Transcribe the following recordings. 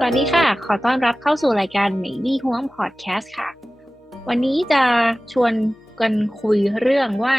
สวัสดีค่ะ ขอต้อนรับเข้าสู่รายการหมีดีห่วงพอดแคสต์ค่ะ วันนี้จะชวนกันคุยเรื่องว่า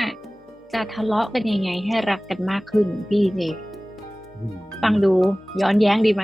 จะทะเลาะกันยังไงให้รักกันมากขึ้นพี่เจฟังดูย้อนแย้งดีไหม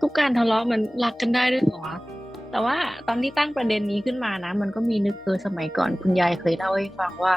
ทุกการทะเลาะมันรักกันได้ด้วยเหรอ แต่ว่าตอนที่ตั้งประเด็นนี้ขึ้นมานะ มันก็มีนึกเออสมัยก่อนคุณยายเคยเล่าให้ฟังว่า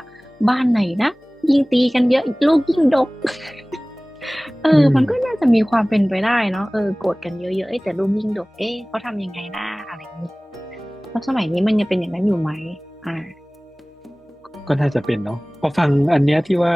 บ้านไหนนะยิ่งตีกันเยอะลูกยิ่งดก เออ มันก็น่าจะมีความเป็นไปได้เนาะเออโกรธกันเยอะๆเอ้ยแต่ลูกยิ่งดกเอ๊ะเขาทำยังไงหน้าอะไรอย่างนี้แล้วสมัยนี้มันยังเป็นอย่างนั้นอยู่ไหมอ่า ก็น่าจะเป็นเนาะพอฟังอันเนี้ยที่ว่า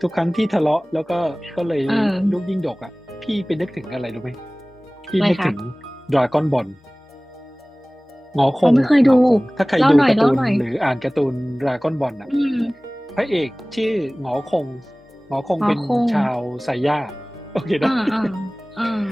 ทุกครั้งที่ทะเลาะแล้วก็ก็เลยเออลูกยิ่งดกอะ พี่ไปนึกถึงอะไรรู้ไหมพี่อะไรนึกคะถึงดราก้อนบอลงอคอ๋งอไม่เคยดูงอคงถ้าใครเล่าดูหน่อยการ์ตูนเล่าหน่อยหรืออ่านการ์ตูนดราก้อนบอลอะอืมพระเอกชื่อหงอคง หงอคงหงอคงเป็นชาวไซย่าโอเคนะอ่าอ่าอ่า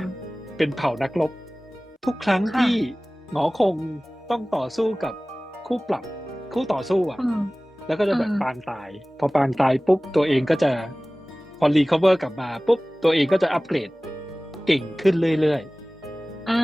เป็นเผ่านักรบทุกครั้งค่ะที่หงอคงต้องต่อสู้กับคู่ปรับคู่ต่อสู้อะอ่าแล้วก็จะแบบอ่าปางตาย พอปางตายปุ๊บตัวเองก็จะพอรีคอเวอร์กลับมาปุ๊บตัวเองก็จะอัปเกรดเก่งขึ้นเรื่อยอ่า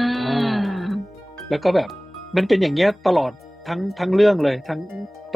ๆแล้วก็แบบมันเป็นอย่างเงี้ยตลอดทั้งทั้งเรื่องเลย ทั้ง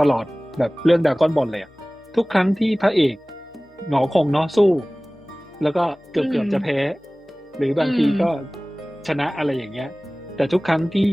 ตลอดแบบเรื่องดากอนบอลเลยอะทุกครั้งที่พระเอก หงอคงเนาะสู้ แล้วก็เกือบอืมเกือบจะแพ้ หรือบางทีอืมก็ชนะอะไรอย่างเงี้ย แต่ทุกครั้งที่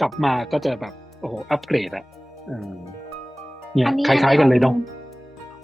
กลับมาก็จะแบบ โอ้โห อัปเกรดอะอืมเนี่ยอันนี้คล้าย ๆ กันเลยเนาะ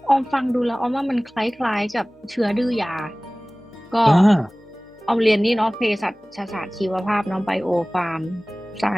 ออมฟังดูแล้วออมว่ามันคล้ายๆกับเชื้อดื้อยา ก็อ่าออมเรียนนี่เนาะเภสัชศาสตร์ชีวภาพเนาะไบโอฟาร์มใช่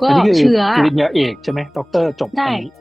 ก็อันนี้คือเชื้อปริญญาเอกใช่ไหมด็อกเตอร์จบได้อันนี้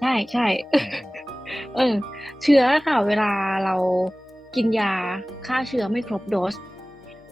ใช่ใช่ เออ เชื้อค่ะ เวลาเรากินยาฆ่าเชื้อไม่ครบโดส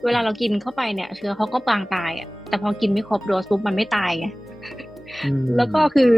เวลาเรากินเข้าไปเนี่ย เชื้อเขาก็ปางตายอะแต่พอกินไม่ครบโดสปุ๊บมันไม่ตายไงอืมแล้วก็คือ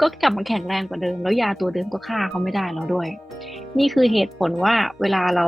ก็กลับมาแข็งแรงกว่าเดิม แล้วยาตัวเดิมก็ฆ่าเขาไม่ได้แล้วด้วย นี่คือเหตุผลว่าเวลาเรา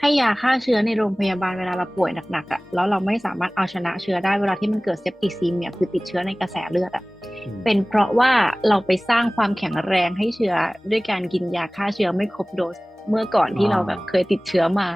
ให้ยาฆ่าเชื้อในโรงพยาบาลเวลาเราป่วยหนักๆอะแล้วเราไม่สามารถเอาชนะเชื้อได้เวลาที่มันเกิดเซปติซีเมียคือติดเชื้อในกระแสเลือดอะอืม เป็นเพราะว่าเราไปสร้างความแข็งแรงให้เชื้อด้วยการกินยาฆ่าเชื้อไม่ครบโดสเมื่อก่อนที่เราแบบเคยติดเชื้อมา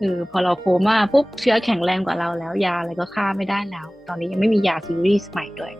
เออพอเราโคม่าปุ๊บเชื้อแข็งแรงกว่าเราแล้วยาอะไรก็ฆ่าไม่ได้แล้ว ตอนนี้ยังไม่มียาซีรีส์ใหม่ด้วย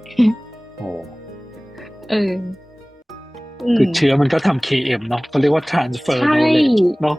โอ้เออมคือเชื้อมันก็ทำ KM เนาะเขาเรียกว่า transfer ใช่ knowledge เนาะ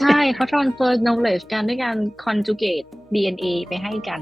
ใช่เขา transfer knowledge กันด้วยการ conjugate DNA ไปให้กัน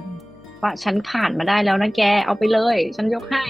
ว่า ฉันผ่านมาได้แล้วนะแกเอาไปเลย ฉันยกให้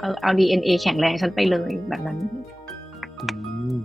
เอาเอา DNA แข็งแรงฉันไปเลยแบบนั้นอืม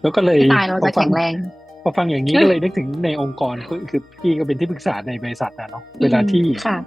แล้วก็เลยไม่ตายเราพจะอฟัแข็งแรงพอฟังอย่างนี้ก็เลยนึกถึงในองค์กรคือคือพี่ก็เป็นที่ปรึกษาในบริษัทนะเนาะเวลาที่ค่ะ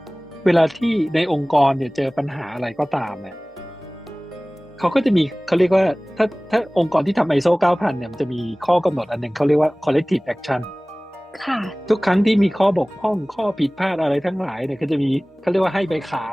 เวลาที่ในองค์กรเนี่ยเจอปัญหาอะไรก็ตามเนี่ยเขาก็จะมีเขาเรียกว่าถ้าถ้าองค์กรที่ทำ ISO 9000 เนี่ยมันจะมีข้อกำหนดอันหนึ่งเขาเรียกว่า collective action ค่ะ ทุกครั้งที่มีข้อบกพร่องข้อผิดพลาดอะไรทั้งหลายเนี่ยก็จะมีเขาเรียกว่าให้ใบขา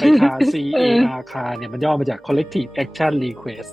ใบขา C A R คาเนี่ยมันย่อมาจาก collective action request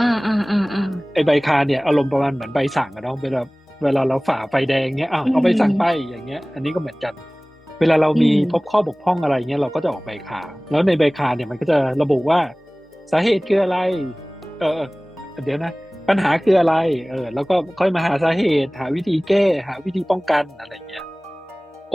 อ่าอ่าอ่าอ่าไอใบคาเนี่ยอารมณ์ประมาณเหมือนใบสั่งอะเนาะเวลาเวลาเราฝ่าไฟแดงเงี้ยอ้าวอืมเอาใบสั่งไปอย่างเงี้ย อันนี้ก็เหมือนกัน เวลาเรามีอืมพบข้อบกพร่องอะไรเงี้ยเราก็จะออกใบคาแล้วในใบคาเนี่ยมันก็จะระบุว่า สาเหตุคืออะไร เออเออเดี๋ยวนะ ปัญหาคืออะไร เออ แล้วก็ค่อยมาหาสาเหตุ หาวิธีแก้ หาวิธีป้องกันอะไรเงี้ย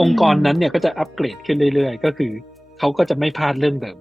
องค์กรนั้นเนี่ยก็จะอัปเกรดขึ้นเรื่อยๆ ก็คือเขาก็จะไม่พลาดเรื่องเดิม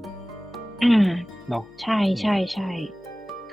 อ่าเนาะใช่ใช่ใช่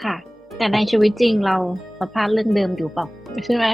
ค่ะ แต่ในชีวิตจริงเราประพลาดเรื่องเดิมอยู่เปล่าใช่ไหม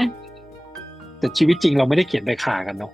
แต่ชีวิตจริงเราไม่ได้เขียนใบคากันเนาะ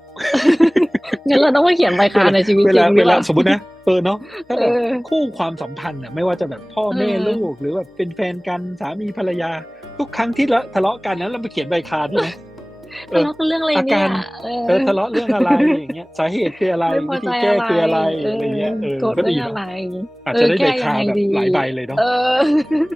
งั้นเราต้องมาเขียนใบคาในชีวิตจเวริลางดีเวกลาว่าสมมตินะเออเนาะถ้าแบบเออคู่ความสัมพันธ์อะไม่ว่าจะแบบพ่อแม่เออลูกหรือแบบเป็นแฟนกันสามีภรรยา ทุกครั้งที่ละทะเลาะกันนั้นเราไปเขียนใบคาใช่ไหมเอทะอเลาะกันเรื่องอะไรอาเนี่การยเออทะเลาะเรื่องอะไรอย่างเงี้ยสาเหตุคืออะไรไม่พอวิธีใจแก้อะไรคืออะไรเอออะไรเงี้ยเออโกรธก็เรื่ดีองเนาะอะไรอาจจะได้เออใบแก้คายังไงแบบดีหลายใบเลยเนาะเออ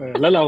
เออแล้วเรา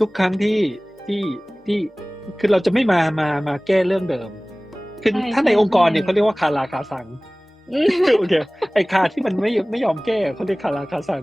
ทุกครั้งที่ที่ที่คือเราจะไม่มามามาแก้เรื่องเดิมคือใช่ถ้าในใช่องค์กรเนี่ยใช่เขาเรียกว่าคาราคาซังอืมโอเคไอคาที่มันไม่ไม่ยอมแก้เขาเรียกคาราคาซัง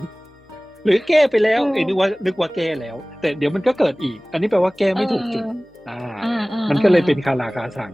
หรือแก้ไปแล้วเออเอ้ยนึกว่านึกว่าแก้แล้ว แต่เดี๋ยวมันก็เกิดอีก อันนี้แปลว่าแก้ไม่ถูกจุดอ่าอ่าอ่ามันก็เลยเป็นคาราคาซัง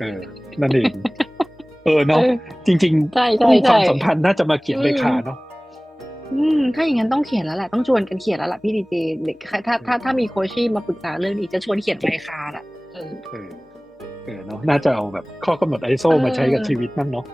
เออนั่นเองเออเนาะเออจริงใช่ๆใช่คู่ความใช่สัมพันธ์น่าจะมาเขียนอืมใบคาเนาะอืมถ้าอย่างนั้นต้องเขียนแล้วแหละต้องชวนกันเขียนแล้วล่ะพี่ดีเจหรือถ้าถ้าถ้ามีโคชชี่มาปรึกษาเรื่องนี้จะชวนเขียนใบคาร์ดอะเออเออเออเนาะน่าจะเอาแบบข้อกำหนด ISO เออมาใช้กับชีวิตบ้างเนาะ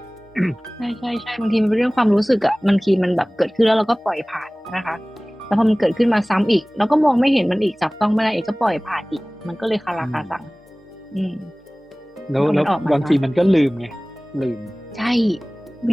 ใช่ใช่ใช่บางทีมันเป็นเรื่องความรู้สึกอะบางทีมันแบบเกิดขึ้นแล้วเราก็ปล่อยผ่านนะคะแล้วพอมันเกิดขึ้นมาซ้ำอีกเราก็มองไม่เห็นมันอีกจับต้องไม่ได้อีกก็ปล่อยผ่านอีก มันก็เลยคาราคาซังอืมแล้วเอามันแล้วออกมาบางทีมันก็ลืมไงลืม ใช่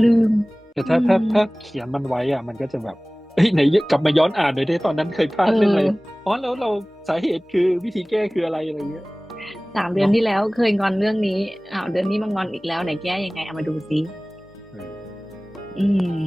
ลืม แต่ถ้าอืมถ้าถ้าเขียนมันไว้อะ มันก็จะแบบเอ้ยไหนกลับมาย้อนอ่านหน่อยได้ตอนนั้นเคยพลาดเรื่องอะไรเอออ๋อแล้วเราสาเหตุคือวิธีแก้คืออะไรอะไรเงี้ยสามเดือนเนอะที่แล้วเคยงอนเรื่องนี้อ้าวเดือนนี้มางอนอีกแล้วไหนแก้ยังไงเอามาดูซิเออ อืม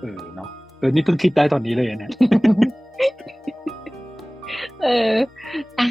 เออเนาะเออนี่เพิ่งคิดได้ตอนนี้เลยเนี่ยเอออะ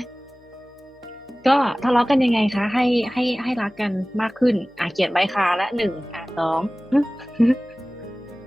ก็ทะเลาะกันยังไงคะ ให้ให้ให้รักกันมากขึ้น อะเขียนใบคาละหนึ่งอะสอง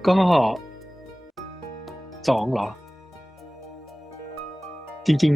ก็สองเหรอ จริง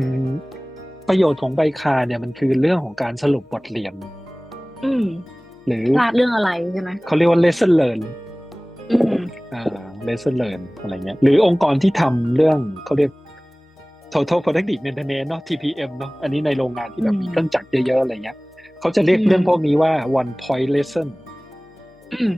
ๆ ประโยชน์ของใบคาเนี่ยมันคือเรื่องของการสรุปบทเรียน อืม หรือพลาดเรื่องอะไรใช่ไหมเขาเรียกว่า lesson learn อื มอ่า lesson learn อะไรเงี้ยหรือองค์กรที่ทำเรื่องเขาเรียก total productive maintenance เนาะ TPM เนาะอันนี้ในโรงงานที่แบบมีเครื่องจักรเยอะๆอะไรเงี้ยเขาจะเรียกเรื่องพวกนี้ว่า one point lesson อืม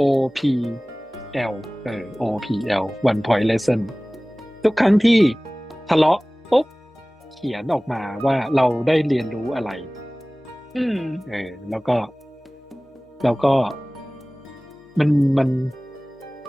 OPL เออ OPL one point lesson ทุกครั้งที่ทะเลาะปุ๊บเขียนออกมาว่าเราได้เรียนรู้อะไรอืมเออ แล้วก็ แล้วก็มันมัน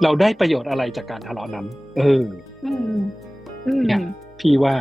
เราได้ประโยชน์อะไรจากการทะเลาะนั้น เอออืมอืมเนี่ยพี่ว่า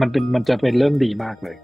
มันเป็นมันจะเป็นเรื่องดีมากเลย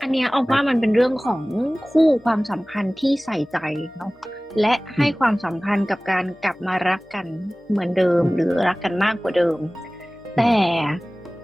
อันเนี้ยเอาว่ามันเป็นเรื่องของคู่ความสัมพันธ์ที่ใส่ใจเนาะและให้ความสำคัญกับการกลับมารักกันเหมือนเดิมอืมหรือรักกันมากกว่าเดิม แต่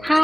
ถ้า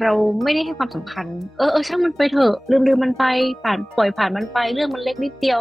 เราไม่ได้ให้ความสำคัญ เออเออช่างมันไปเถอะลืมลืมมันไปผ่านปล่อยผ่านมันไป เรื่องมันเล็กนิดเดียว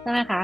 ใช่ไหมคะ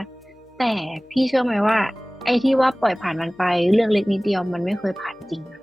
แต่พี่เชื่อไหมว่า ไอ้ที่ว่าปล่อยผ่านมันไป เรื่องเล็กนิดเดียวมันไม่เคยผ่านจริงนะ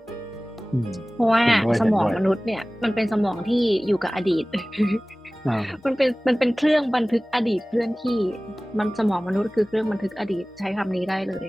อืมเพราะว่าเห็นด้วยสมองเห็นด้วยมนุษย์เนี่ย มันเป็นสมองที่อยู่กับอดีตอ่ามันเป็นมันเป็นเครื่องบันทึกอดีตเคลื่อนที่มันสมองมนุษย์คือเครื่องบันทึกอดีตใช้คำนี้ได้เลย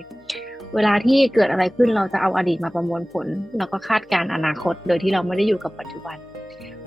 เวลาที่เกิดอะไรขึ้นเราจะเอาอดีตมาประมวลผล แล้วก็คาดการณ์อนาคต โดยที่เราไม่ได้อยู่กับปัจจุบัน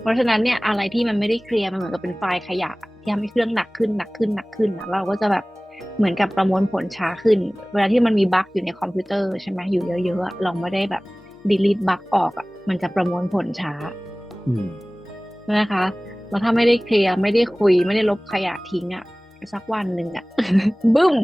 เพราะฉะนั้นเนี่ยอะไรที่มันไม่ได้เคลียร์มันเหมือนกับเป็นไฟล์ขยะที่ทำให้เครื่องหนักขึ้นหนักขึ้นหนักขึ้นนะเราก็จะแบบ เหมือนกับประมวลผลช้าขึ้น เวลาที่มันมีบั๊กอยู่ในคอมพิวเตอร์ใช่ไหมอยู่เยอะๆอะเราไม่ได้แบบดีลีทบั๊กออกอะมันจะประมวลผลช้าอืมนะคะแล้วถ้าไม่ได้เคลียร์ไม่ได้คุย ไม่ได้ลบขยะทิ้งอะสักวันหนึ่งอะบึ้ม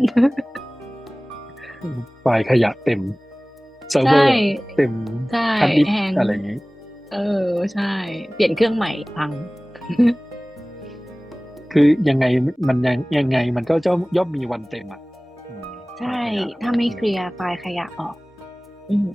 ไฟล์ขยะเต็มเซิร์ฟเวอใช่ร์เต็มใช่ฮาร์ดดิสก์แฮงอะไรอย่างนี้ เออ ใช่ เปลี่ยนเครื่องใหม่พัง คือยังไงมันยังยังไงมันก็จะย่อมมีวันเต็มอะอืมใช่ไฟล์ขยะถ้าไม่เคลียร์ไฟล์ขยะออก อืม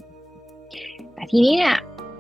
แต่ทีนี้เนี่ย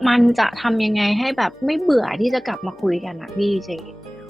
มันจะทำยังไงให้แบบไม่เบื่อที่จะกลับมาคุยกันอะพี่เจ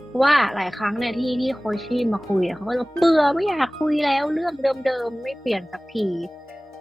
เพราะว่าหลายครั้งเนี่ยที่ที่โคชชี่มาคุยอะเขาก็จะเบื่อไม่อยากคุยแล้วเรื่องเดิมๆไม่เปลี่ยนสักที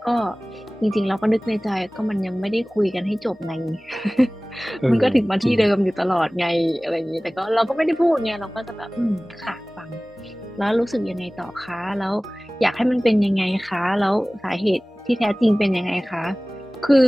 ก็จริงๆ เราก็นึกในใจก็มันยังไม่ได้คุยกันให้จบไงเออมันก็ถึงมาที่จริงเดิมอยู่ตลอดไงอะไรอย่างนี้ แต่ก็เราก็ไม่ได้พูดไงเราก็จะแบบอืมค่ะฟัง แล้วรู้สึกยังไงต่อคะแล้วอยากให้มันเป็นยังไงคะ แล้วสาเหตุที่แท้จริงเป็นยังไงคะ คือ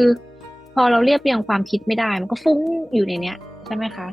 พอเราเรียบเรียงความคิดไม่ได้ มันก็ฟุ้งอยู่ในเนี้ยใช่ไหมคะ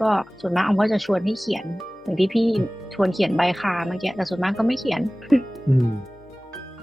ก็ส่วนมากออมก็จะชวนให้เขียนอย่างที่พี่ชวนเขียนใบคาเมื่อกี้แต่ส่วนมากก็ไม่เขียน อืม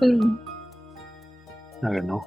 อืม เออเนาะ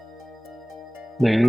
หรือ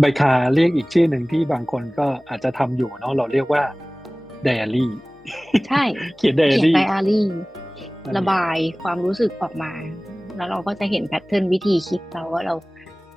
ใบคาเรียกอีกชื่อหนึ่งที่บางคนก็อาจจะทำอยู่เนาะเราเรียกว่าไดอารี่ ใช่เขียนไดอาเขียนรี่ไดอารี่ระบายความรู้สึกออกมา แล้วเราก็จะเห็นแพทเทิร์นวิธีคิดเราว่าเรา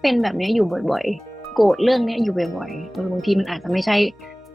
เป็นแบบเนี้ยอยู่บ่อยๆ โกรธเรื่องเนี้ยอยู่บ่อยๆเออบางทีมันอาจจะไม่ใช่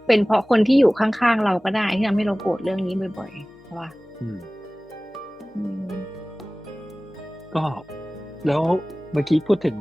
เป็นเพราะคนที่อยู่ข้างๆเราก็ได้ที่ทำให้เราโกรธเรื่องนี้บ่อยๆใช่ปะอืมอืมก็แล้ว เมื่อกี้พูดถึง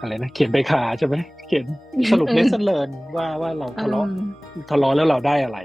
อะไรนะเขียนใบคาใช่ไหมเขียนสรุปเออเลสเซนเลิร์นว่าว่าเราทะเลาะอืมทะเลาะแล้วเราได้อะไร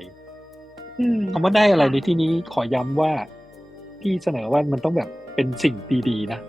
อืมคำว่าได้อะไรค่ะในที่นี้ขอย้ำว่าพี่เสนอว่ามันต้องแบบเป็นสิ่งดีๆนะ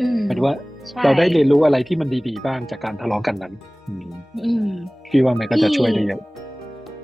อืมหมายถึงว่าใช่เราได้เรียนรู้อะไรที่มันดีๆบ้างจากการทะเลาะกันนั้นอืมอืมพี่ว่ามันก็จะพี่ช่วยได้เยอะ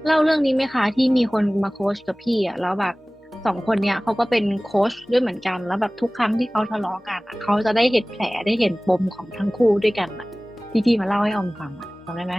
เล่าเรื่องนี้ไหมคะที่มีคนมาโค้ชกับพี่อะแล้วแบบ สองคนเนี้ยเขาก็เป็นโค้ชด้วยเหมือนกัน แล้วแบบทุกครั้งที่เขาทะเลาะกันอะเขาจะได้เห็นแผลได้เห็นปมของทั้งคู่ด้วยกันอะที่พี่มาเล่าให้ออมฟังอะจำได้ไหม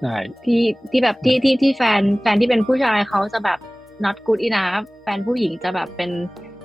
ใช่ที่ที่แบบที่ที่ที่แฟนแฟนที่เป็นผู้ชายเขาจะแบบ not good enough แฟนผู้หญิงจะแบบเป็น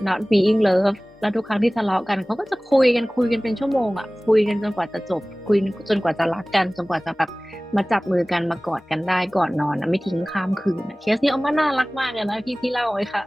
not being love แล้วทุกครั้งที่ทะเลาะกันเขาก็จะคุยกันคุยกันเป็นชั่วโมงอะคุยกันจนกว่าจะจบ คุยจนกว่าจะรักกัน จนกว่าจะแบบมาจับมือกันมากอดกันได้ก่อนนอนอะไม่ทิ้งข้ามคืนอะเคสนี้เอามาน่ารักมากเลยนะพี่พี่เล่าไว้ค่ะ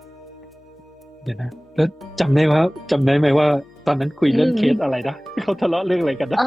เดี๋ยวนะแล้วจำได้ว่าจำได้ไหมว่า ตอนนั้นคุยเรื่องอืมเคสอะไรนะเขาทะเลาะเรื่องอะไรกันนะเอ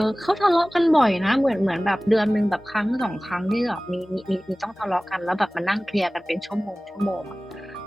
อเขาทะเลาะกันบ่อยนะ เหมือนเหมือนแบบเดือนหนึ่งแบบครั้งสองครั้งที่แบบมีมีมีมีต้องทะเลาะกันแล้วแบบมานั่งเคลียร์กันเป็นชั่วโมงชั่วโมงอะ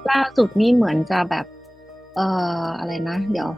ล่าสุดนี่เหมือนจะแบบ เอ่ออะไรนะ เดี๋ยว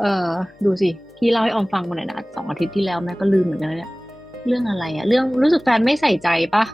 เอ่อดูสิพี่เล่าให้ออมฟังมาหน่อยนะสองอาทิตย์ที่แล้วแม่ก็ลืมเหมือนกันนะเนี่ยเรื่องอะไรอะเรื่องรู้สึกแฟนไม่ใส่ใจปะ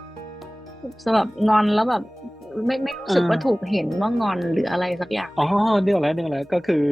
จะแบบงอนแล้วแบบไม่ไม่รู้สึกว่าถูกเห็นว่างอนหรืออะไรสักอย่าง อ๋อเรื่องอะไรเรื่องอะไรก็คือ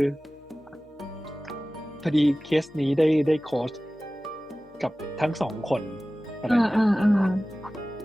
พอดีเคสนี้ได้ได้โค้ชกับทั้งสองคนอะไรอ่าเงี้ยอ่าอ่า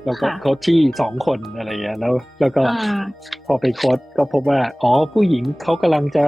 แล้วก็ค่ะโค้ชที่สองคนอะไรเงี้ยแล้ว แล้วก็อ่าพอไปโค้ชก็พบว่า อ๋อผู้หญิงเขากำลังจะ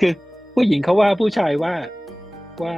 คือผู้หญิงเขาว่าผู้ชายว่าว่า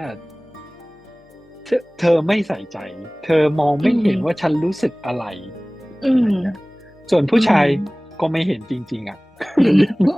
เธอเธอไม่ใส่ใจ เธอมองไม่เห็นอืมว่าฉันรู้สึกอะไรอืมส่วนผู้ชายอืมก็ไม่เห็นจริง ๆ อะ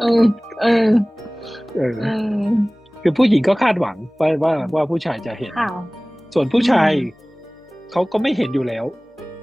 เออเออเออเออคือผู้หญิงก็คาดหวังว่าว่าว่าผู้ชายจะเห็นค่ะส่วนผู้ชายอืมเขาก็ไม่เห็นอยู่แล้ว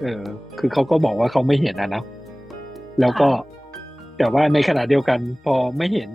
เออ คือเขาก็บอกว่าเขาไม่เห็นนะนะ แล้วก็แต่ว่าในขณะเดียวกัน พอไม่เห็น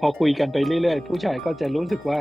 พอคุยกันไปเรื่อยๆ ผู้ชายก็จะรู้สึกว่า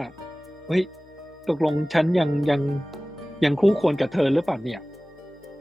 เฮ้ย ตกลงฉันยังยังยังคู่ควรกับเธอหรือเปล่าเนี่ย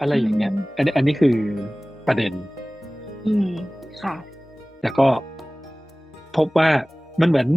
อะไรอย่างเงี้ยอืมอันนี้อันนี้คือประเด็น อืม ค่ะ แต่ก็พบว่ามันเหมือน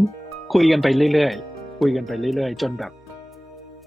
คุยกันไปเรื่อยๆ คุยกันไปเรื่อยๆ จนแบบ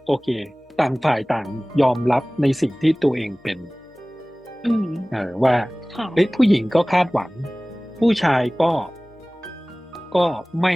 โอเค ต่างฝ่ายต่างยอมรับในสิ่งที่ตัวเองเป็นอืมเออว่าค่ะเฮ้ยผู้หญิงก็คาดหวัง ผู้ชายก็ก็ไม่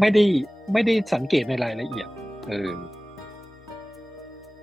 ไม่ได้ไม่ได้สังเกตในรายละเอียด เออ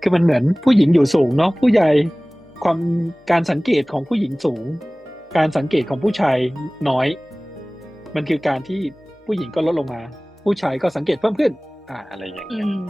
คือมันเหมือนผู้หญิงอยู่สูงเนาะผู้ใหญ่ความการสังเกตของผู้หญิงสูง การสังเกตของผู้ชายน้อย มันคือการที่ผู้หญิงก็ลดลงมา ผู้ชายก็สังเกตเพิ่มขึ้น อ่า อะไรอย่างอืเงี้ยม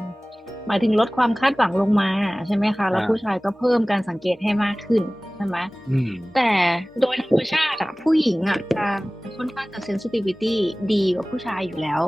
หมายถึงลดความคาดหวังลงมาใช่ไหมคะ แล้วอ่าผู้ชายก็เพิ่มการสังเกตให้มากขึ้นใช่ไหมอืมแต่โดยธรรมชาติอะผู้หญิงอะจะค่อนข้างจะ sensitivity ดีกว่าผู้ชายอยู่แล้ว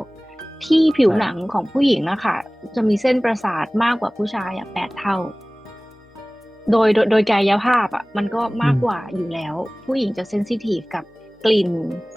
ที่ผิวหนังของผู้หญิงอะค่ะ จะมีเส้นประสาทมากกว่าผู้ชายอะแปดเท่า โดยโดยโดยกายภาพอะมันก็มากกว่าอยู่แล้ว ผู้หญิงจะ sensitive กับกลิ่น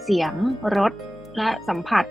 เสียงรสและสัมผัส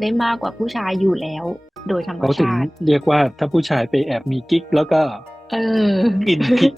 ได้มากกว่าผู้ชายอยู่แล้ว โดยธรรมเขาถึงชาติเรียกว่าถ้าผู้ชายไปแอบมีกิ๊กแล้วก็ เออกลิ่นผิด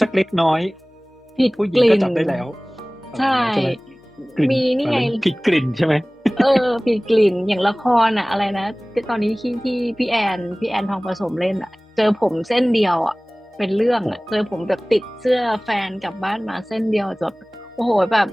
สักเล็กน้อยผิดผู้หญิกงลิ่ก็นจับได้แล้ว ใช่ไหมกลิ่นมีนี่ไงอะไรผิดกลิ่นใช่ไหมเออผิดกลิ่นอย่างละครอะอะไรนะที่ตอนนี้ที่ที่พี่แอนพี่แอนทองผสมเล่นอะเจอผมเส้นเดียวอะเป็นเรื่องอะเจอผมแบบติดเสื้อแฟนกลับบ้านมาเส้นเดียวจบโอ้โหแบบ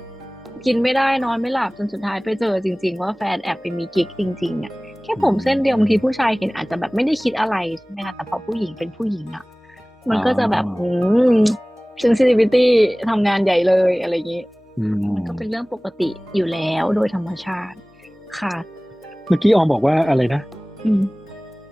กินไม่ได้นอนไม่หลับจนสุดท้ายไปเจอจริง ๆ ว่าแฟนแอบไปมีกิ๊กจริง ๆอะแค่ผมเส้นเดียวบางทีผู้ชายเห็นอาจจะแบบไม่ได้คิดอะไรใช่ไหมคะแต่พอผู้หญิงเป็นผู้หญิงอะมันก็จะแบบอ๋ออืม sensitivity ทำงานใหญ่เลยอะไรอย่างนี้อืมมันก็เป็นเรื่องปกติอยู่แล้วโดยธรรมชาติ ค่ะ เมื่อกี้ออมบอกว่าอะไรนะอืม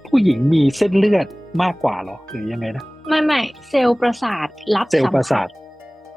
ผู้หญิงมีเส้นเลือดมากกว่าเหรอหรือยังไงนะไม่ไม่เซลล์ประสาทรับเซลล์สัมประผัสาสท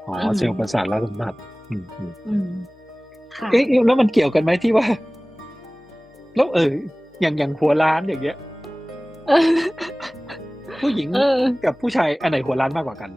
อ๋ออืมเซลล์ประสาทแล้วสัมผัสอืมอืมอืมค่ะเอ๊ะแล้วมันเกี่ยวกันไหมที่ว่า แล้วเออ อย่างอย่างหัวล้านอย่างเงี้ยเออผู้หญิงเออกับผู้ชายอันไหนหัวล้านมากกว่ากัน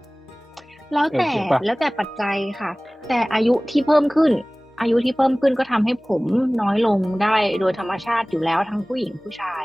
แล้วแต่เออเกี่ยวปะแล้วแต่ปัจจัยค่ะ แต่อายุที่เพิ่มขึ้น อายุที่เพิ่มขึ้นก็ทำให้ผมน้อยลงได้โดยธรรมชาติอยู่แล้วทั้งผู้หญิงผู้ชาย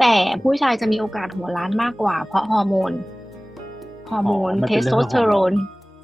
แต่ผู้ชายจะมีโอกาสหัวล้านมากกว่า เพราะฮอร์โมนฮอร์โมนอ๋อมันเทเป็นสเรื่องโทของสเตอโรน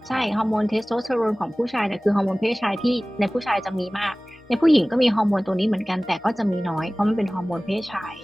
ใช่ฮอร์โมนเทสโทสเตอโรนของผู้ชายเนี่ยคือฮอร์โมนเพศชายที่ในผู้ชายจะมีมาก ในผู้หญิงก็มีฮอร์โมนตัวนี้เหมือนกันแต่ก็จะมีน้อยเพราะมันเป็นฮอร์โมนเพศชาย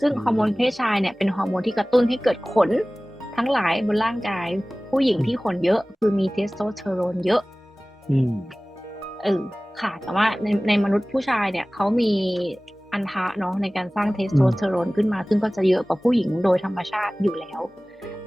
ซึ่งอืมฮอร์โมนเพศชายเนี่ยเป็นฮอร์โมนที่กระตุ้นให้เกิดขนทั้งหลายบนร่างกาย ผู้หญิงที่ขนเยอะ คือมีเทสโทสเตอโรนเยอะอืมเออค่ะ แต่ว่าในในมนุษย์ผู้ชายเนี่ยเขามีอันทะเนาะในการสร้างเทสโทสเตอโรนขึ้นมา ซึ่งก็จะเยอะกว่าผู้หญิงโดยธรรมชาติอยู่แล้ว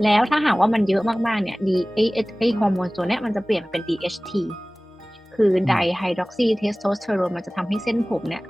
แล้วถ้าหากว่ามันเยอะมากๆเนี่ยดีไอไอ้ไอฮอร์โมนตัวเนี้ยมันจะเปลี่ยนเป็น DHT คือไดไฮดรอกซีเทสโทสเตอโรนมันจะทำให้เส้นผมเนี่ย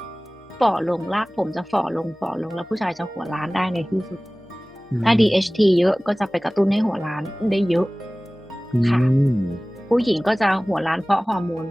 ฝ่อลงลากผมจะฝ่อลงฝ่อลงแล้วผู้ชายจะหัวล้านได้ในที่สุด ถ้า DHT เยอะก็จะไปกระตุ้นให้หัวล้านได้เยอะค่ะอืมผู้หญิงก็จะหัวล้านเพราะฮอร์โมน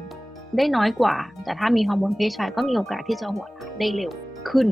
ได้น้อยกว่า แต่ถ้ามีฮอร์โมนเพศชายก็มีโอกาสที่จะหัวล้านได้เร็วขึ้น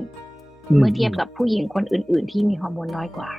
เมื่อเทียบกับผู้หญิงคนอื่น ๆ ที่มีฮอร์โมนน้อยกว่า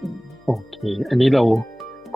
อืมโอเค อันนี้เรา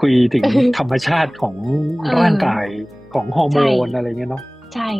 คุยถึงธรรมชาติของเออร่างกาย ของฮอร์โมนใช่อะไรเงี้ยเนาะใช่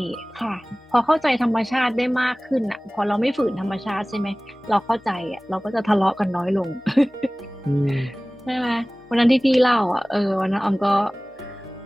ค่ะ พอเข้าใจธรรมชาติได้มากขึ้นอะ พอเราไม่ฝืนธรรมชาติใช่ไหมเราเข้าใจอะเราก็จะทะเลาะกันน้อยลงอืมใช่ไหมวันนั้นที่พี่เล่าอะเออวันนั้นออมก็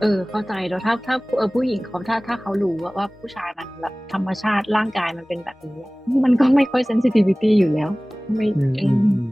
เออ เข้าใจแล้วถ้าถ้าเออผู้หญิงเขาถ้าถ้าเขารู้ว่าว่าผู้ชายมันแบบธรรมชาติร่างกายมันเป็นแบบนี้ มันก็ไม่ค่อยเซนซิทิวิตี้อยู่แล้ว ไม่อืมเออืมออืม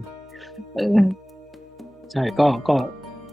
เออใช่ก็ก็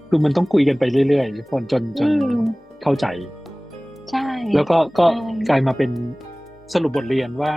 คือมันต้องคุยกันไปเรื่อยๆทุกคนจนจนอืมเข้าใจ ใช่ แล้วก็ก็ใช่กลายมาเป็นสรุปบทเรียนว่า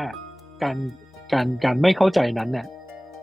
การการการไม่เข้าใจนั้นเนี่ย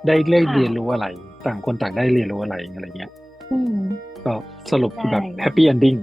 ได้ได้ค่ะเรียนรู้อะไร ต่างคนต่างได้เรียนรู้อะไรอะไรเงี้ยอืมก็สรุปคือแบบใช่แฮปปี้เอนดิ้ง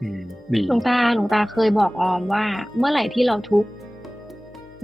อืมดีหลวงตาหลวงตาเคยบอกออมว่า เมื่อไหร่ที่เราทุกข์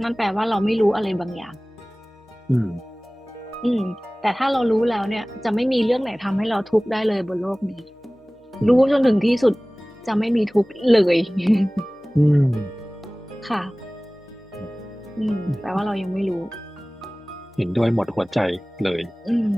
นั่นแปลว่าเราไม่รู้อะไรบางอย่าง อืม อืม แต่ถ้าเรารู้แล้วเนี่ย จะไม่มีเรื่องไหนทำให้เราทุกข์ได้เลยบนโลกนี้ รู้จนถึงที่สุด จะไม่มีทุกข์เลย อืม ค่ะ อืมแปลว่าเรายังไม่รู้ เห็นด้วยหมดหัวใจเลย อืม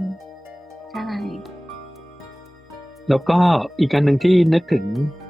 ใช่ แล้วก็อีกการหนึ่งที่นึกถึง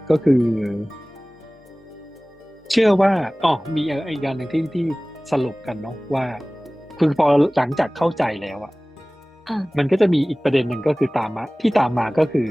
ก็คือ เชื่อว่าอ๋อมีอีกการหนึ่งที่ที่สรุปกันเนาะว่า คือพอหลังจากเข้าใจแล้วอะอ่ามันก็จะมีอีกประเด็นหนึ่งก็คือตามมา ที่ตามมาก็คือ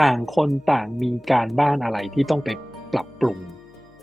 ต่างคนต่างมีการบ้านอะไรที่ต้องไปปรับปรุง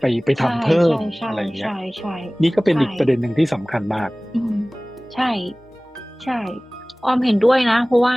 ไปไปทำเพิ่มใช่ใช่อะไรอย่างเงี้ยใช่ใช่นี่ก็เป็นอีกใช่ประเด็นหนึ่งที่สำคัญมากอืมใช่ ใช่ ออมเห็นด้วยนะ เพราะว่า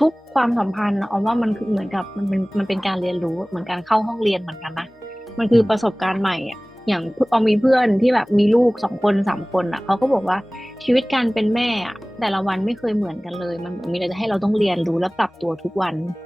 ทุกความสัมพันธ์อะออมว่ามันคือเหมือนกับมันเป็นมันเป็นการเรียนรู้เหมือนการเข้าห้องเรียนเหมือนกันนะมันคือมประสบการณ์ใหม่อะอย่างออมมีเพื่อนที่แบบมีลูกสองคนสามคนอะเขาก็บอกว่าชีวิตการเป็นแม่อะแต่ละวันไม่เคยเหมือนกันเลย มันเหมือนมีอะไรให้เราต้องเรียนรู้และปรับตัวทุกวันม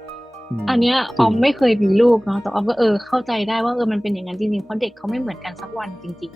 อันเนี้ยจอริองมไม่เคยมีลูกเนาะแต่ออมก็เออเข้าใจได้ว่าเออมันเป็นอย่างนั้นจริงๆเพราะเด็กเขาไม่เหมือนกันสักวันจริง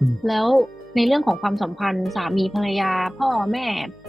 อืมๆแล้วในเรื่องของความสัมพันธ์สามีภรรยา พ่อแม่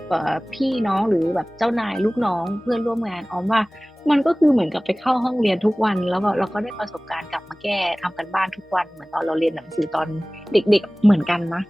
เอ่อพี่น้องหรือแบบเจ้านายลูกน้องเพื่อนร่วมงานออมว่า มันก็คือเหมือนกับไปเข้าห้องเรียนทุกวัน แล้วก็เราก็ได้ประสบการณ์กลับมาแก้ทำกันบ้านทุกวัน เหมือนตอนเราเรียนหนังสือตอนเด็ก ๆเหมือนกันนะ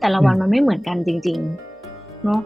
แต่ละวันมันไม่เหมือนกันจริง ๆ เนาะ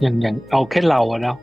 อย่างอย่างเอาแค่เราอะเนาะ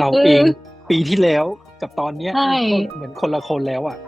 เราเอง ปีที่แล้วกับตอนเนี้ยใช่ก็เหมือนคนละคนแล้วอะ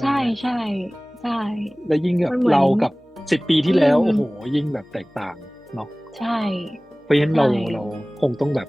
ใช่ใช่ใช่แล้วยิ่งแบบมันเหมือนเรากับสิบปีที่แล้วอืมโอ้โหยิ่งแบบแตกต่างเนาะใช่ เพราะฉะนั้นเราใช่เราคงต้องแบบ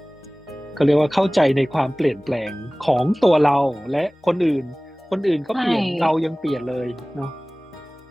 ก็เรียกว่าเข้าใจในความเปลี่ยนแปลงของตัวเราและคนอื่น คนอื่นเขาเปลี่ยนเรายังเปลี่ยนเลยเนาะ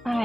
ใช่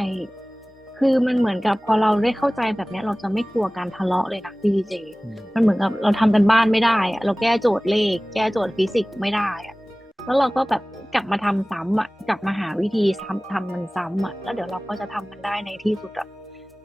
คือมันเหมือนกับพอเราได้เข้าใจแบบเนี้ยเราจะไม่กลัวการทะเลาะเลยนะพี่ดีเจอืมมันเหมือนกับเราทำกันบ้านไม่ได้อะเราแก้โจทย์เลข แก้โจทย์ฟิสิกส์ไม่ได้อะแล้วเราก็แบบกลับมาทำซ้ำอะกลับมาหาวิธีซ้ำทำมันซ้ำอะแล้วเดี๋ยวเราก็จะทำมันได้ในที่สุดอะ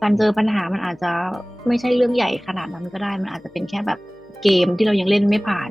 การเจอปัญหามันอาจจะไม่ใช่เรื่องใหญ่ขนาดนั้นก็ได้มันอาจจะเป็นแค่แบบเกมที่เรายังเล่นไม่ผ่าน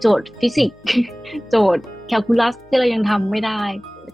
โจทย์ฟิสิกส์โจทย์แคลคูลัสที่เรายังทำไม่ได้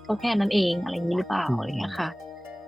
ก็แค่นั้นเองอะไรอย่างนี้หรือเปล่าอะไรอย่างเงี้ยค่ะ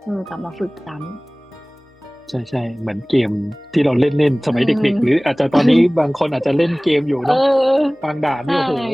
เออกลับมาฝึกซ้ำใช่ใช่เหมือนเกมที่เราเล่นเล่นสมัยอืมเด็กๆ หรืออาจจะตอนนี้บางคนอาจจะเล่นเกมอยู่เอเนาะอบางด่านนี่โอ้โหใช่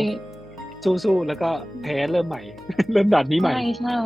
สู้ๆแล้วก็แพ้เริ่มใหม่ เริ่มด่านนี้ใหม่ใช่ใช่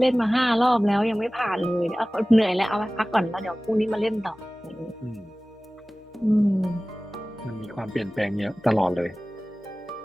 เล่นมาห้ารอบแล้วยังไม่ผ่านเลยเอาเหนื่อยแล้วเอาไว้พักก่อนแล้วเดี๋ยวพรุ่งนี้มาเล่นต่ออย่างนี้อืมอืมมันมีความเปลี่ยนแปลงเยอะตลอดเลย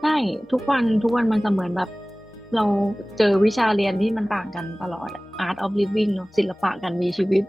ใช่ทุกวันทุกวันมันจะเหมือนแบบ เราเจอวิชาเรียนที่มันต่างกันตลอดอะ art of living เนอะศิลปะการมีชีวิต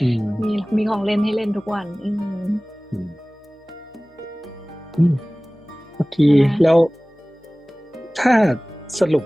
อืมมีมีของเล่นให้เล่นทุกวัน อืมอืมอืมโอเคใช่ไหมแล้วถ้าสรุป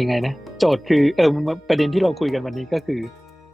ยังไงนะโจทย์คือ เออมันประเด็นที่เราคุยกันวันนี้ก็คือ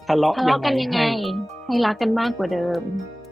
ทะเลาะทะเลาะกันยังไงให้ให้รักกันมากกว่าเดิม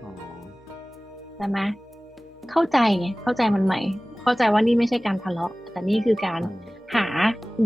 อ๋อใช่ไหมเข้าใจไงเข้าใจมันใหม่ เข้าใจว่านี่ไม่ใช่การทะเลาะ แต่นี่คือการหา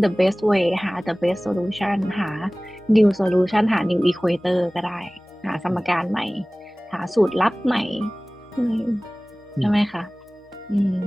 the best way หา the best solution หา new solution หา new equator ก็ได้ หาสมการใหม่ หาสูตรลับใหม่อืมใช่ไหมคะอืม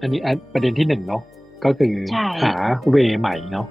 อันนี้อันประเด็นที่หนึ่งเนาะก็คือใช่หาเวใหม่เนาะ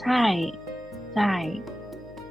ใช่ ใช่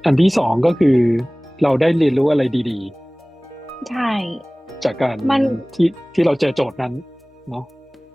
อันที่สองก็คือ เราได้เรียนรู้อะไรดีใช่ๆจากการมันที่ที่เราเจอโจทย์นั้น เนาะ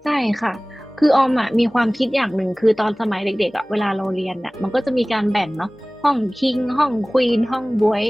ใช่ค่ะ คือออมอะมีความคิดอย่างหนึ่งคือตอนสมัยเด็กๆอะเวลาเราเรียนอะมันก็จะมีการแบ่งเนาะห้องคิง ห้องควีน ห้องบวย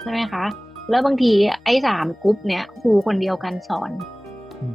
ใช่ไหมคะ แล้วบางทีไอ้สามกรุ๊ปเนี้ยครูคนเดียวกันสอน อืม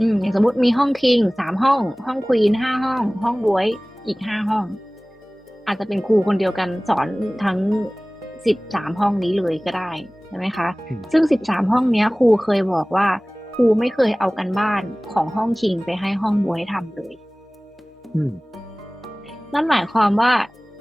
อืมอย่างสมมติมีห้องคิงสามห้อง ห้องควีนห้าห้อง ห้องบวยอีกห้าห้อง อาจจะเป็นครูคนเดียวกันสอนทั้งสิบสามห้องนี้เลยก็ได้ใช่ไหมคะอืมซึ่งสิบสามห้องเนี้ยครูเคยบอกว่า ครูไม่เคยเอากันบ้านของห้องคิงไปให้ห้องบวยทำเลยอืมนั่นหมายความว่า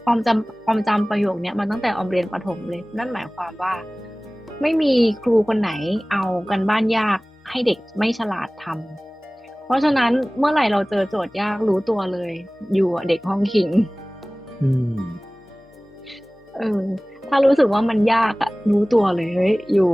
ออมจำออมจำประโยคเนี้ยมาตั้งแต่ออมเรียนประถมเลย นั่นหมายความว่า ไม่มีครูคนไหนเอากันบ้านยากให้เด็กไม่ฉลาดทำเพราะฉะนั้นเมื่อไหร่เราเจอโจทย์ยากรู้ตัวเลย อยู่อะเด็กห้องคิงอืมเออ ถ้ารู้สึกว่ามันยากอะรู้ตัวเลยเฮ้ยอยู่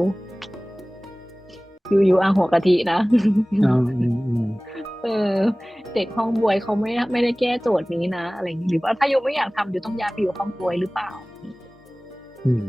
อยู่อยู่อาหัวกะทินะอืมอืมอืมเออ เด็กห้องบวยเขาไม่ไม่ได้แก้โจทย์นี้นะอะไรอย่างนี้หรือว่าถ้าอยู่ไม่อยากทำอยู่ต้องย้ายไปอยู่ห้องบวยหรือเปล่า อืม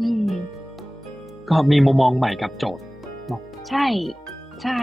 อืม ก็มีมุมมองใหม่กับโจทย์ใช่ ใช่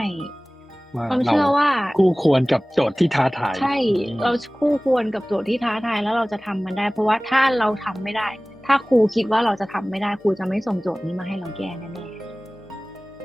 ว่าผมเราเชื่อว่า คู่ควรกับโจทย์ที่ท้าทาย ใช่ เราคู่ควรกับโจทย์ที่ท้าทายแล้วเราจะทำมันได้ เพราะว่าถ้าเราทำไม่ได้ ถ้าครูคิดว่าเราจะทำไม่ได้ครูจะไม่ส่งโจทย์นี้มาให้เราแก้แน่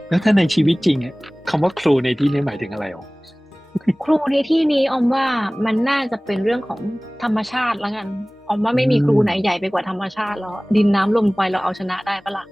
แล้วถ้าในชีวิตจริงอะคำว่าครูในที่นี้หมายถึงอะไรอ๋อๆครูในที่นี้ออมว่ามันน่าจะเป็นเรื่องของธรรมชาติแล้วกันออมว่าไม่มีครูไหนใหญ่ไปกว่าธรรมชาติแล้วดินน้ำลมไฟเราเอาชนะได้ปะล่ะ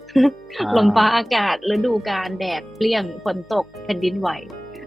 ลมฟ้าอากาศฤดูกาลแดดเปรี้ยงฝนตกแผ่นดินไหว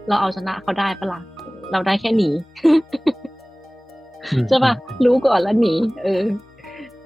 เราเอาชนะเขาได้ปะล่ะเราได้แค่หนีอืมใช่ปะรู้ก่อนแล้วหนีเออ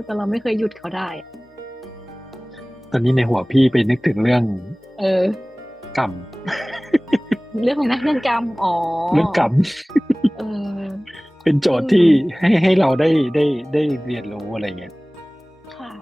แต่เราไม่เคยหยุดเขาได้ ตอนนี้ในหัวพี่ไปนึกถึงเรื่อง เออ กรรม เรื่องอะไรนะเรื่องกรรมอ๋อเรื่องกรรมเออเป็นโจทย์ที่ให้ให้เราได้ได้ได้เรียนรู้อะไรเงี้ยค่ะ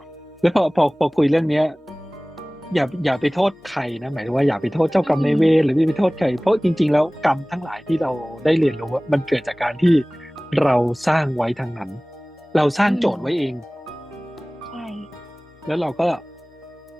แล้วพอพอพอคุยเรื่องเนี้ย อย่าอย่าไปโทษใครนะหมายถึงว่าอย่าไปโทษเจ้ากรรมอืมนายเวรหรือไม่ไปโทษใครเพราะจริง ๆ แล้วกรรมทั้งหลายที่เราได้เรียนรู้อะมันเกิดจากการที่เราสร้างไว้ทั้งนั้น เราสร้างโจทย์ไว้เองใช่แล้วเราก็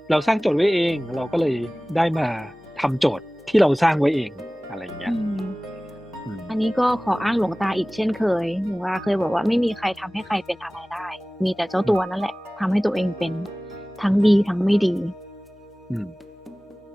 เราสร้างโจทย์ไว้เอง เราก็เลยได้มา ทำโจทย์ที่เราสร้างไว้เองอะไรเงี้ยอืมอืมอันนี้ก็ขออ้างหลวงตาอีกเช่นเคยหลวงตาเคยบอกว่าไม่มีใครทำให้ใครเป็นอะไรได้ มีแต่เจ้าตัวนั่นแหละทำให้ตัวเองเป็นทั้งดีทั้งไม่ดีอืม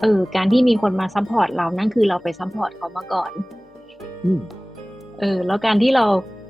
เออ การที่มีคนมาซัพพอร์ตเรานั่นคือเราไปซัพพอร์ตเขามาก่อนอืมเออ แล้วการที่เรา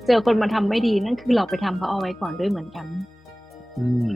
เจอคนมาทำไม่ดีนั่นคือเราไปทำเขาเอาไว้ก่อนด้วยเหมือนกัน อืม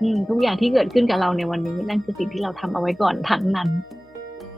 อืม ทุกอย่างที่เกิดขึ้นกับเราในวันนี้ นั่นคือสิ่งที่เราทำเอาไว้ก่อนทั้งนั้น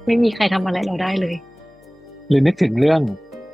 ไม่มีใครทำอะไรเราได้เลย หรือนึกถึงเรื่อง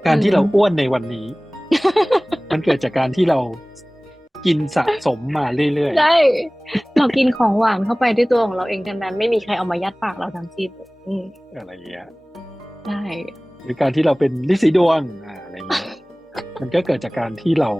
การที่อืมเราอ้วนในวันนี้ มันเกิดจากการที่เรากินสะสมมาเรื่อยใช่เรากินของหวานเข้าไปด้วยตัวของเราเองทั้งนั้น ไม่มีใครเอามายัดปากเราทั้งสิ้นอืมๆอะไรอย่างเงี้ยใช่หรือการที่เราเป็นลิสีดวงอ่าอะไรเงี้ยมันก็เกิดจากการที่เรา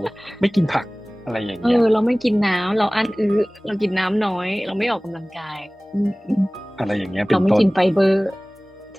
ไม่กินผักอะไรอย่างเอเงี้ยอเราไม่กินน้ำเราอั้นอื้อเรากินน้ำน้อย เราไม่ออกกำลังกายอืมอืมอะไรอย่างเงี้ยเป็เรานไม่ต้นกินไฟเบอร์ใช่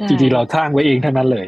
จริงๆเราสร้างไว้เองทั้งนั้นเลย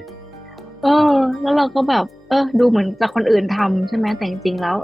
เออ แล้วเราก็แบบ เออ ดูเหมือนจากคนอื่นทำใช่ไหมแต่จริงๆแล้ว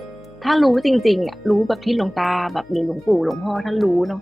ถ้ารู้จริงๆอะรู้แบบที่หลวงตาแบบหรือหลวงปู่หลวงพ่อท่านรู้เนาะ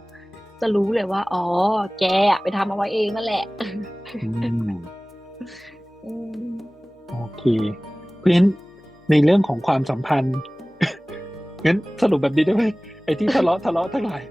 จะรู้เลยว่า อ๋อ แกอะไปทำเอาไว้เองนั่นแหละอืมอืมโอเค เพราะฉะนั้นในเรื่องของความสัมพันธ์งั้นสรุปแบบนี้ได้ไหมไอ้ที่ทะเลาะทะเลาะทั้งหลาย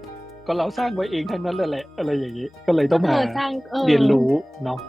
ก็เราสร้างไว้เองทั้งนั้นเลยแหละอะไรอย่างนี้ ก็เลยต้องเธมาอสร้างเออเรียนรู้เนาะ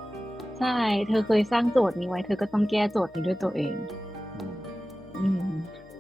ใช่ เธอเคยสร้างโจทย์นี้ไว้ เธอก็ต้องแก้โจทย์นี้ด้วยตัวเองอืมอืม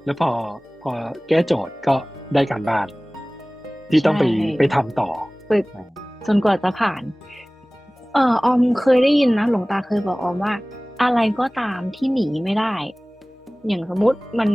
แล้วพอพอแก้โจทย์ก็ได้การบ้าน ที่ต้องไปใช่ไปทำต่อฝึกจนกว่าจะผ่าน เออออมเคยได้ยินนะหลวงตาเคยบอกออมว่า อะไรก็ตามที่หนีไม่ได้ อย่างสมมติมัน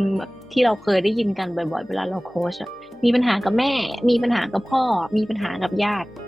ที่เราเคยได้ยินกันบ่อยๆ เวลาเราโค้ชอะมีปัญหากับแม่ มีปัญหากับพ่อ มีปัญหากับญาติอื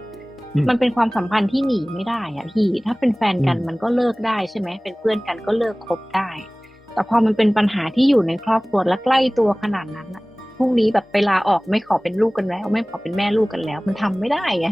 มมันเป็นความสัมพันธ์ที่หนีไม่ได้อะพี่ ถ้าเป็นแฟนกันอืมมันก็เลิกได้ใช่ไหม เป็นเพื่อนกันก็เลิกคบได้ แต่พอมันเป็นปัญหาที่อยู่ในครอบครัวและใกล้ตัวขนาดนั้นอะพรุ่งนี้แบบไปลาออกไม่ขอเป็นลูกกันแล้ว ไม่ขอเป็นแม่ลูกกันแล้ว มันทำไม่ได้ไง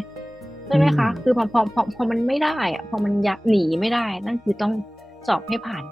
ใช่ไหมคะ คือพอพอพอพอมันไม่ได้อะพอมันยักหนีไม่ได้ นั่นคือต้องสอบให้ผ่าน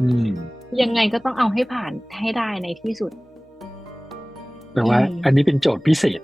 อืมยังไงก็ต้องเอาให้ผ่านให้ได้ในที่สุดแปลว่าอืมอันนี้เป็นโจทย์พิเศษ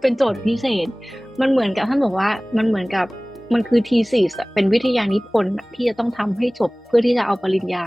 เป็นโจทย์พิเศษ มันเหมือนกับท่านบอกว่ามันเหมือนกับมันคือทีสิสเป็นวิทยานิพนธ์อะที่จะต้องทำให้จบเพื่อที่จะเอาปริญญา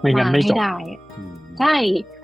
ไม่งั้นไม่ให้จบได้อะอืมใช่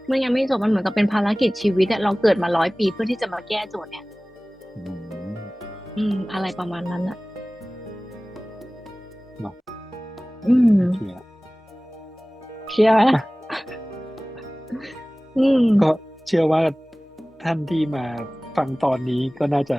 เมื่อยังไม่จบมันเหมือนกับเป็นภารกิจชีวิตอะเราเกิดมาร้อยปีเพื่อที่จะมาแก้โจทย์เนี่ยอืมอืมอะไรประมาณนั้นอะเนาะอืมโอเคเคลียร์ไหมอืมก็เชื่อว่าท่านที่มา ฟังตอนนี้ก็น่าจะ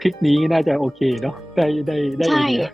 คลิปนี้น่าจะโอเคเนาะได้ได้ได้ไอใช่เดีย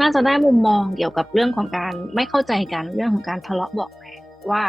น่าจะได้มุมมองเกี่ยวกับเรื่องของการไม่เข้าใจกันเรื่องของการทะเลาะเบอกแว้งว่า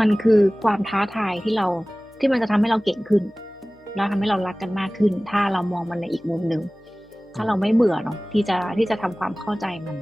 มันคือความท้าทายที่เราที่มันจะทำให้เราเก่งขึ้น แล้วทำให้เรารักกันมากขึ้น ถ้าเรามองมันในอีกมุมหนึ่งถ้าเราไม่เบื่อเนาะที่จะที่จะทำความเข้าใจมัน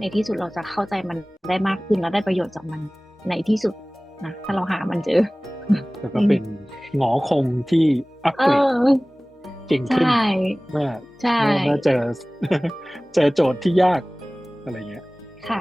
ในที่สุดเราจะเข้าใจมันได้มากขึ้น แล้วได้ประโยชน์จากมันในที่สุด นะถ้าเราหามันเจอแล้วก็เป็นหงอคงที่อัปเอเกรดอเก่งขึ้นใช่เมื่อใช่เมื่อเมื่อเจอเจอโจทย์ที่ยากอะไรเงี้ย ค่ะ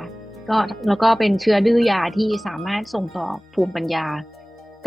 ก็แล้วก็เป็นเชื้อดื้อยาที่สามารถส่งต่อภูมิปัญญา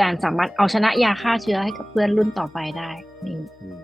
การสามารถเอาชนะยาฆ่าเชื้อให้กับเพื่อนรุ่นต่อไปได้นี่อืม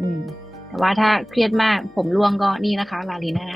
อืมแต่ว่าถ้าเครียดมากผมร่วงก็นี่นะคะ ลาลีน่า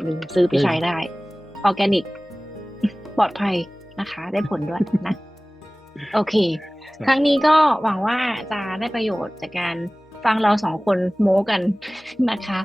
หรือซื้อไปใช้ได้ ออร์แกนิก ปลอดภัย นะคะ ได้ผลด้วยนะ โอเค ครั้งนี้ก็หวังว่าจะได้ประโยชน์จากการฟังเราสองคนโม้กันนะคะ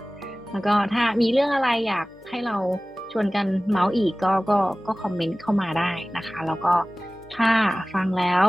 แล้วก็ถ้ามีเรื่องอะไรอยากให้เราชวนกันเมาส์อีกก็ก็ก็คอมเมนต์เข้ามาได้นะคะ แล้วก็ถ้าฟังแล้ว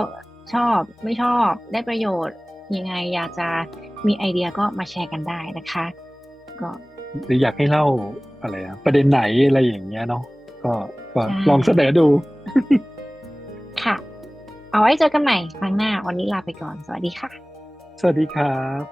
ชอบไม่ชอบได้ประโยชน์ยังไงอยากจะมีไอเดียก็มาแชร์กันได้นะคะ ก็หรืออยากให้เล่าอะไรอะประเด็นไหนอะไรอย่างเงี้ยเนาะ ก็ก็ใช่ลองเสนอดู ค่ะ เอาไว้เจอกันใหม่ครั้งหน้า วันนี้ลาไปก่อน สวัสดีค่ะ สวัสดีครับ